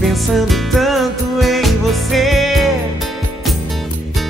pensando tanto em você.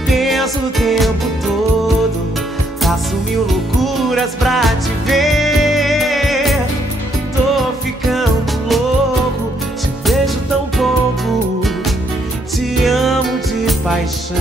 Penso o tempo todo, faço mil loucuras pra te ver. Tô ficando louco, te vejo tão pouco, te amo de paixão.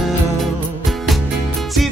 Te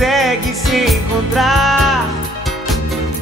consegue se encontrar.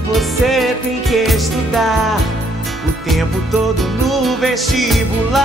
Você tem que estudar o tempo todo no vestibular.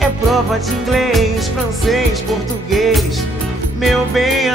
É prova de inglês, francês, português. Meu bem,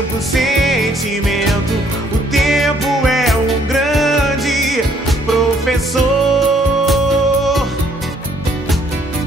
a limpo o sentimento. O tempo é um grande professor.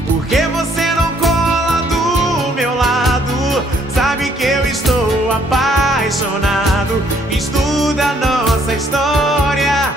Por que você não cola do meu lado? Sabe que eu estou apaixonado. Estuda nossa história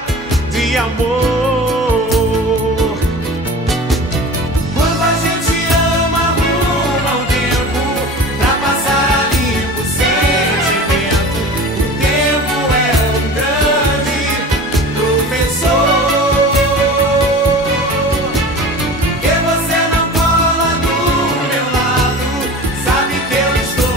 de amor.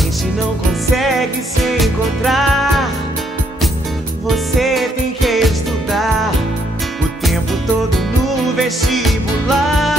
Gente não consegue se encontrar. Você tem que estudar o tempo todo no vestibular.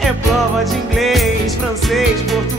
É prova de inglês, francês, português.